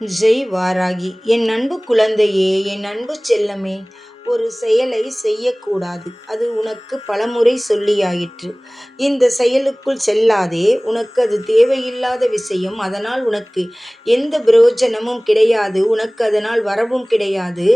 ஜெய் வாராகி என் அன்பு குழந்தையே என் அன்பு செல்லமே ஒரு செயலை செய்யக்கூடாது. அது உனக்கு பலமுறை சொல்லியாயிற்று. இந்த செயலுக்குள் செல்லாதே உனக்கு அது தேவையில்லாத விஷயம். அதனால் உனக்கு எந்த பிரயோஜனமும் கிடையாது. உனக்கு அதனால் வரவும் கிடையாது.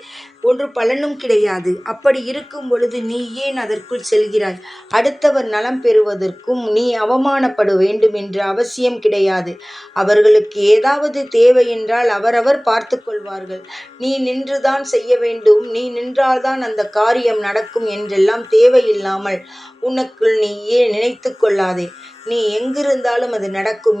ஒன்று பலனும் கிடையாது. அப்படி இருக்கும் பொழுது நீ ஏன் அதற்குள் செல்கிறாய்? அடுத்தவர் நலம் பெறுவதற்கும் நீ அவமானப்பட வேண்டும் என்ற அவசியம் கிடையாது. அவர்களுக்கு ஏதாவது தேவை என்றால் அவரவர் பார்த்து கொள்வார்கள். நீ நின்றுதான் செய்ய வேண்டும். நீ நின்றால்தான் அந்த காரியம் நடக்கும் என்றெல்லாம் தேவையில்லாமல் உனக்குள் நீ ஏன் நினைத்து கொள்ளாதே? நீ எங்கிருந்தாலும் அது நடக்கும்.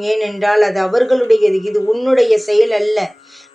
ஏனென்றால் அது அவர்களுடையது. இது உன்னுடைய செயல் அல்ல.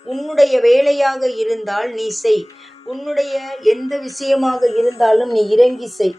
உன்னுடைய வேலையாக இருந்தால் நீ செய். உன்னுடைய எந்த விஷயமாக இருந்தாலும் நீ இறங்கி செய்.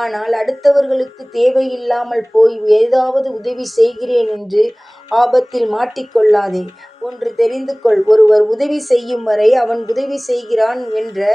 ஆனால் அடுத்தவர்களுக்கு தேவையில்லாமல் போய் ஏதாவது உதவி செய்கிறேன் என்று ஆபத்தில் மாட்டிக்கொள்ளாதே. ஒன்று தெரிந்து கொள் ஒருவர் உதவி செய்யும் வரை அவன் உதவி செய்கிறான் என்ற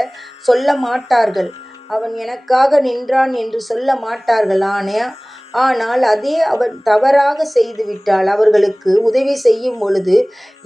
சொல்ல மாட்டார்கள். அவன் எனக்காக நின்றான் என்று சொல்ல மாட்டார்கள். ஆனால் ஆனால் அதே அவன் தவறாக செய்துவிட்டால் அவர்களுக்கு உதவி செய்யும் பொழுது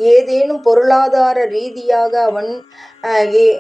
ஏதேனும் பொருளாதார ரீதியாக அவன்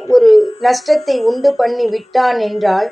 ஒரு நஷ்டத்தை உண்டு பண்ணி விட்டான் என்றால்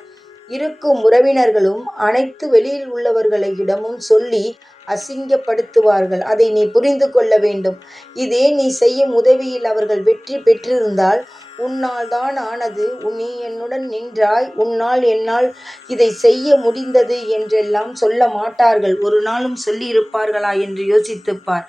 இருக்கும் உறவினர்களும் அனைத்து வெளியில் உள்ளவர்களிடமும் சொல்லி அசிங்கப்படுத்துவார்கள். அதை நீ புரிந்து கொள்ள வேண்டும். இதே நீ செய்யும் உதவியில் அவர்கள் வெற்றி பெற்றிருந்தால் உன்னால் தான் ஆனது. நீ என்னுடன் நின்றாய். உன்னால் என்னால் இதை செய்ய முடிந்தது என்றெல்லாம் சொல்ல மாட்டார்கள். ஒரு நாளும் சொல்லியிருப்பார்களா என்று யோசித்துப்பார்.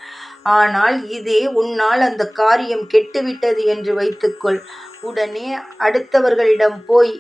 ஆனால் இதே உன்னால் அந்த காரியம் கெட்டுவிட்டது என்று வைத்துக்கொள். உடனே அடுத்தவர்களிடம் போய்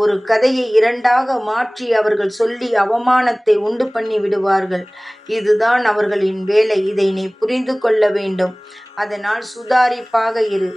ஒரு கதையை இரண்டாக மாற்றி அவர்கள் சொல்லி அவமானத்தை உண்டு பண்ணி விடுவார்கள். இதுதான் அவர்களின் வேலை. இதை நீ புரிந்து கொள்ள வேண்டும். அதனால் சுதாரிப்பாக இரு.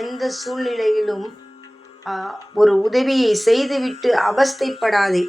எந்த சூழ்நிலையிலும் ஒரு உதவியை செய்துவிட்டு அவஸ்தைப்படாதே.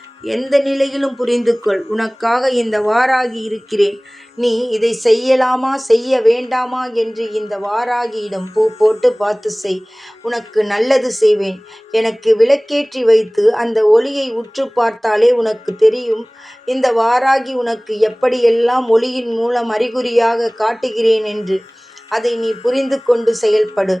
எந்த நிலையிலும் புரிந்து கொள் உனக்காக இந்த வாராகி இருக்கிறேன். நீ இதை செய்யலாமா? செய்ய வேண்டாமா? என்று இந்த வாராகியிடம் பூ போட்டு பார்த்து செய். உனக்கு நல்லது செய்வேன். எனக்கு விளக்கேற்றி வைத்து அந்த ஒளியை உற்று பார்த்தாலே உனக்கு தெரியும். இந்த வாராகி உனக்கு எப்படியெல்லாம் ஒளியின் மூலம் அறிகுறியாக காட்டுகிறேன் என்று. அதை நீ புரிந்து கொண்டு செயல்படு.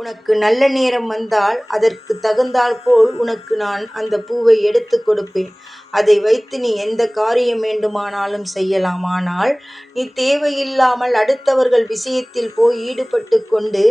உனக்கு நல்ல நேரம் வந்தால் அதற்கு தகுந்தாற்போல் உனக்கு நான் அந்த பூவை எடுத்து கொடுப்பேன். அதை வைத்து நீ எந்த காரியம் வேண்டுமானாலும் செய்யலாம். ஆனால் நீ தேவையில்லாமல் அடுத்தவர்கள் விஷயத்தில் போய் ஈடுபட்டு கொண்டு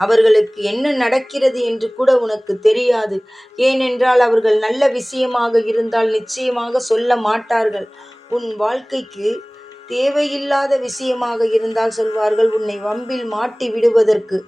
அவர்களுக்கு என்ன நடக்கிறது என்று கூட உனக்கு தெரியாது. ஏனென்றால் அவர்கள் நல்ல விஷயமாக இருந்தால் நிச்சயமாக சொல்ல மாட்டார்கள். உன் வாழ்க்கைக்கு தேவையில்லாத விஷயமாக இருந்தால் சொல்வார்கள். உன்னை வம்பில் மாட்டி விடுவதற்கு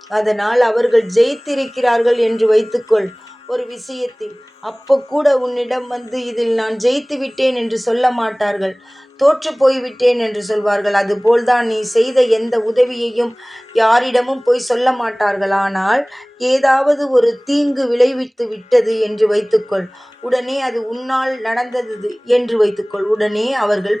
அதனால் அவர்கள் ஜெயித்திருக்கிறார்கள் என்று வைத்துக்கொள். ஒரு விஷயத்தில் அப்போ கூட உன்னிடம் வந்து இதில் நான் ஜெயித்து விட்டேன் என்று சொல்ல மாட்டார்கள். தோற்று போய்விட்டேன் என்று சொல்வார்கள். அதுபோல்தான் நீ செய்த எந்த உதவியையும் யாரிடமும் போய் சொல்ல மாட்டார்கள். ஆனால் ஏதாவது ஒரு தீங்கு விளைவித்து விட்டது என்று வைத்துக்கொள். உடனே அது உன்னால் நடந்தது என்று வைத்துக்கொள். உடனே அவர்கள்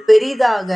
பெரிதாக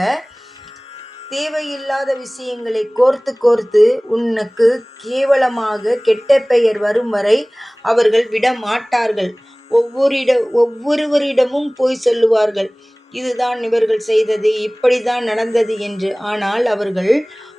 தேவையில்லாத விஷயங்களை கோர்த்து கோர்த்து உனக்கு கேவலமாக கெட்ட பெயர் வரும் வரை அவர்கள் விட மாட்டார்கள் ஒவ்வொருட ஒவ்வொருவரிடமும் போய் சொல்லுவார்கள். இதுதான் இவர்கள் செய்தது இப்படிதான் நடந்தது என்று. ஆனால் அவர்கள்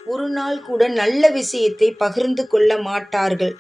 ஒரு நாள் கூட நல்ல விஷயத்தை பகிர்ந்து கொள்ள மாட்டார்கள்.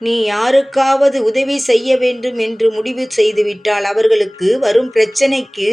நீ யாருக்காவது உதவி செய்ய வேண்டும் என்று முடிவு செய்துவிட்டால் அவர்களுக்கு வரும் பிரச்சனைக்கு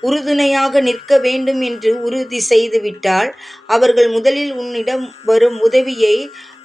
உறுதுணையாக நிற்க வேண்டும் என்று உறுதி செய்துவிட்டால் அவர்கள் முதலில் உன்னிடம் வரும் உதவியை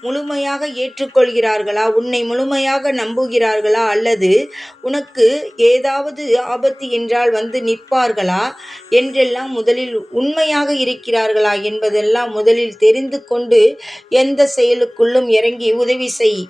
முழுமையாக ஏற்றுக்கொள்கிறார்களா? உன்னை முழுமையாக நம்புகிறார்களா? அல்லது உனக்கு ஏதாவது ஆபத்து என்றால் வந்து நிற்பார்களா? என்றெல்லாம் முதலில் உண்மையாக இருக்கிறார்களா என்பதெல்லாம் முதலில் தெரிந்து கொண்டு எந்த செயலுக்குள்ளும் இறங்கி உதவி செய்.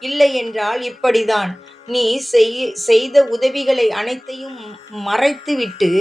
இல்லை என்றால் இப்படிதான். நீ செய் செய்த உதவிகளை அனைத்தையும் மறைத்துவிட்டு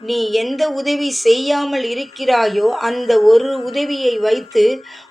நீ எந்த உதவி செய்யாமல் இருக்கிறாயோ அந்த ஒரு உதவியை வைத்து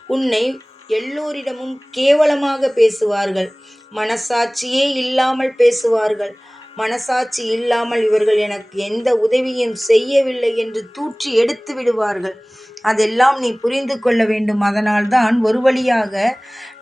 உன்னை எல்லோரிடமும் கேவலமாக பேசுவார்கள். மனசாட்சியே இல்லாமல் பேசுவார்கள். மனசாட்சி இல்லாமல் இவர்கள் எனக்கு எந்த உதவியும் செய்யவில்லை என்று தூற்றி எடுத்து விடுவார்கள். அதெல்லாம் நீ புரிந்து கொள்ள வேண்டும். அதனால்தான் ஒரு வழியாக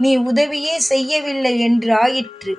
நீ உதவியே செய்யவில்லை என்று ஆயிற்று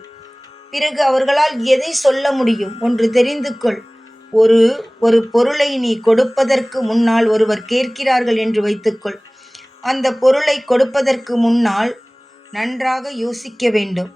பிறகு அவர்களால் எதை சொல்ல முடியும்? ஒன்று தெரிந்து கொள். ஒரு ஒரு பொருளை நீ கொடுப்பதற்கு முன்னால் ஒருவர் கேட்கிறார்கள் என்று வைத்துக்கொள் அந்த பொருளை கொடுப்பதற்கு முன்னால் நன்றாக யோசிக்க வேண்டும்.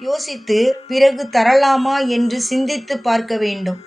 யோசித்து பிறகு தரலாமா என்று சிந்தித்து பார்க்க வேண்டும்.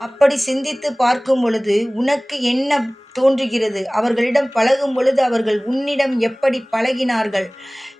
அப்படி சிந்தித்து பார்க்கும் பொழுது உனக்கு என்ன தோன்றுகிறது? அவர்களிடம் பழகும் பொழுது அவர்கள் உன்னிடம் எப்படி பழகினார்கள்?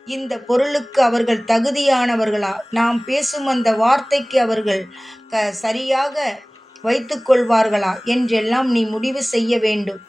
இந்த பொருளுக்கு அவர்கள் தகுதியானவர்களா? நாம் பேசும் அந்த வார்த்தைக்கு அவர்கள் க சரியாக வைத்துக்கொள்வார்களா என்றெல்லாம் நீ முடிவு செய்ய வேண்டும்.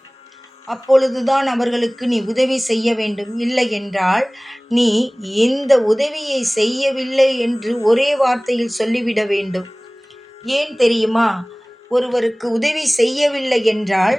அப்பொழுதுதான் அவர்களுக்கு நீ உதவி செய்ய வேண்டும். இல்லை என்றால் நீ இந்த உதவியை செய்யவில்லை என்று ஒரே வார்த்தையில் சொல்லிவிட வேண்டும். ஏன் தெரியுமா? ஒருவருக்கு உதவி செய்யவில்லை என்றால்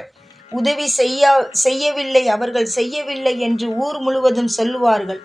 உதவி செய்யா செய்யவில்லை அவர்கள் செய்யவில்லை என்று ஊர் முழுவதும் சொல்லுவார்கள்.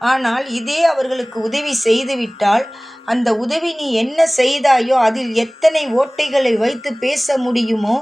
ஆனால் இதே அவர்களுக்கு உதவி செய்துவிட்டால் அந்த உதவி நீ என்ன செய்தாயோ அதில் எத்தனை ஓட்டைகளை வைத்து பேச முடியுமோ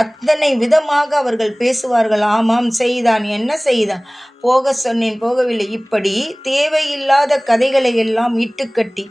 அத்தனை விதமாக அவர்கள் பேசுவார்கள். ஆமாம் செய்தான். என்ன செய்தான்? போக சொன்னேன் போகவில்லை. இப்படி தேவையில்லாத கதைகளை எல்லாம் இட்டுக்கட்டி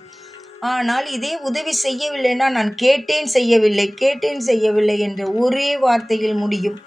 ஆனால் இதே உதவி செய்யவில்லைன்னா நான் கேட்டேன் செய்யவில்லை கேட்டேன் செய்யவில்லை என்ற ஒரே வார்த்தையில் முடியும்.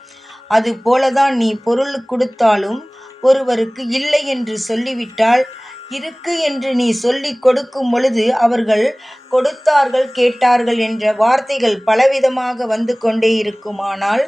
அது போலதான் நீ பொருள் கொடுத்தாலும் ஒருவருக்கு இல்லை என்று சொல்லிவிட்டால் இருக்கு என்று நீ சொல்லி கொடுக்கும் பொழுது அவர்கள் கொடுத்தார்கள் கேட்டார்கள் என்ற வார்த்தைகள் பலவிதமாக வந்து கொண்டே இருக்குமானால்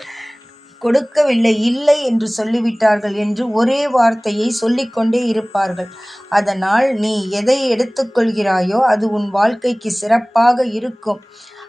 கொடுக்கவில்லை இல்லை என்று சொல்லிவிட்டார்கள் என்று ஒரே வார்த்தையை சொல்லிக்கொண்டே இருப்பார்கள். அதனால் நீ எதை எடுத்துக்கொள்கிறாயோ அது உன் வாழ்க்கைக்கு சிறப்பாக இருக்கும்.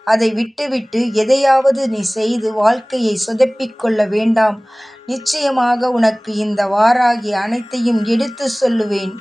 அதை விட்டுவிட்டு எதையாவது நீ செய்து வாழ்க்கையை சொதப்பிக் கொள்ள வேண்டாம். நிச்சயமாக உனக்கு இந்த வாராகி அனைத்தையும் எடுத்து சொல்லுவேன்.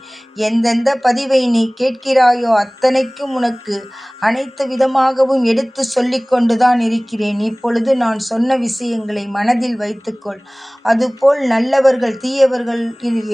எந்தெந்த பதிவை நீ கேட்கிறாயோ அத்தனைக்கும் உனக்கு அனைத்து விதமாகவும் எடுத்து சொல்லிக்கொண்டுதான் இருக்கிறேன். இப்பொழுது நான் சொன்ன விஷயங்களை மனதில் வைத்துக்கொள். அதுபோல் நல்லவர்கள் தீயவர்கள்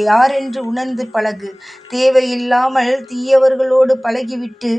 யாரென்று உணர்ந்து பழகு. தேவையில்லாமல் தீயவர்களோடு பழகிவிட்டு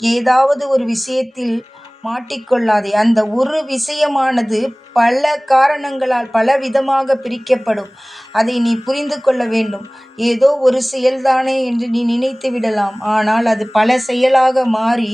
ஏதாவது ஒரு விஷயத்தில் மாட்டிக்கொள்ளாதே. அந்த ஒரு விஷயமானது பல காரணங்களால் பல விதமாக பிரிக்கப்படும். அதை நீ புரிந்து கொள்ள வேண்டும். ஏதோ ஒரு செயல்தானே என்று நீ நினைத்து விடலாம். ஆனால் அது பல செயலாக மாறி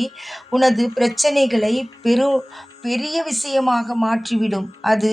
உனது பிரச்சனைகளை பெரு பெரிய விஷயமாக மாற்றிவிடும். அது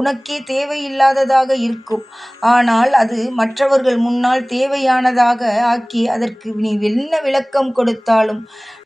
உனக்கே தேவையில்லாததாக இருக்கும். ஆனால் அது மற்றவர்கள் முன்னால் தேவையானதாக ஆக்கி அதற்கு நீ என்ன விளக்கம் கொடுத்தாலும்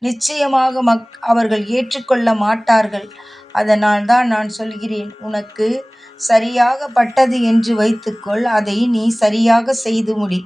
நிச்சயமாக மக் அவர்கள் ஏற்றுக்கொள்ள மாட்டார்கள். அதனால் தான் நான் சொல்கிறேன் உனக்கு சரியாக பட்டது என்று வைத்துக்கொள் அதை நீ சரியாக செய்து முடி.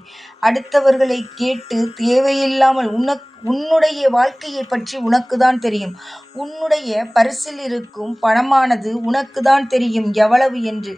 அடுத்தவர்களை கேட்டு தேவையில்லாமல் உனக்கு உன்னுடைய வாழ்க்கையை பற்றி உனக்கு தான் தெரியும். உன்னுடைய பரிசில் இருக்கும் பணமானது உனக்கு தான் தெரியும் எவ்வளவு என்று.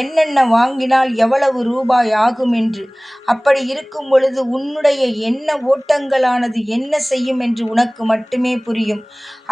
என்னென்ன வாங்கினால் எவ்வளவு ரூபாய் ஆகும் என்று. அப்படி இருக்கும் பொழுது உன்னுடைய என்ன ஓட்டங்களானது என்ன செய்யும் என்று உனக்கு மட்டுமே புரியும்.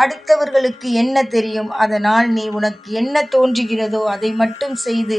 அடுத்தவர்களுக்கு என்ன தெரியும்? அதனால் நீ உனக்கு என்ன தோன்றுகிறதோ அதை மட்டும் செய்து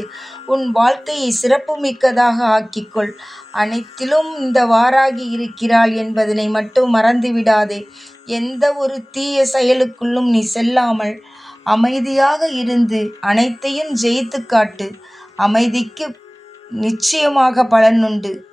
உன் வாழ்க்கையை சிறப்புமிக்கதாக ஆக்கிக்கொள். அனைத்திலும் இந்த வாராகி இருக்கிறாள் என்பதனை மட்டும் மறந்துவிடாதே. எந்த ஒரு தீய செயலுக்குள்ளும் நீ செல்லாமல் அமைதியாக இருந்து அனைத்தையும் ஜெயித்து காட்டு. அமைதிக்கு நிச்சயமாக பலன் உண்டு.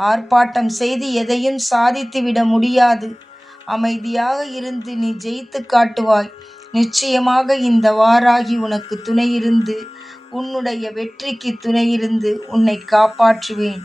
ஆர்ப்பாட்டம் செய்து எதையும் சாதித்துவிட முடியாது. அமைதியாக இருந்து நீ ஜெயித்து காட்டுவாய். நிச்சயமாக இந்த வாராகி உனக்கு துணையிருந்து உன்னுடைய வெற்றிக்கு துணையிருந்து உன்னை காப்பாற்றுவேன்.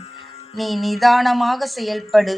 நீ நிதானமாக செயல்படு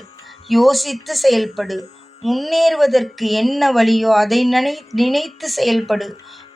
யோசித்து செயல்படு. முன்னேறுவதற்கு என்ன வழியோ அதை நினை நினைத்து செயல்படு.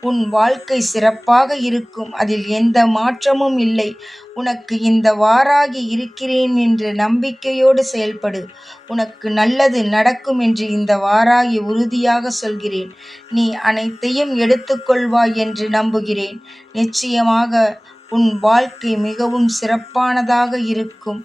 உன் வாழ்க்கை சிறப்பாக இருக்கும் அதில் எந்த மாற்றமும் இல்லை. உனக்கு இந்த வாராகி இருக்கிறேன் என்ற நம்பிக்கையோடு செயல்படு. உனக்கு நல்லது நடக்கும் என்று இந்த வாராகி உறுதியாக சொல்கிறேன். நீ அனைத்தையும் எடுத்துக்கொள்வாய் என்று நம்புகிறேன். நிச்சயமாக உன் வாழ்க்கை மிகவும் சிறப்பானதாக இருக்கும்.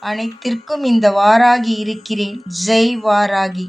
அனைத்திற்கும் இந்த வாராகி இருக்கிறேன். ஜெய் வாராகி.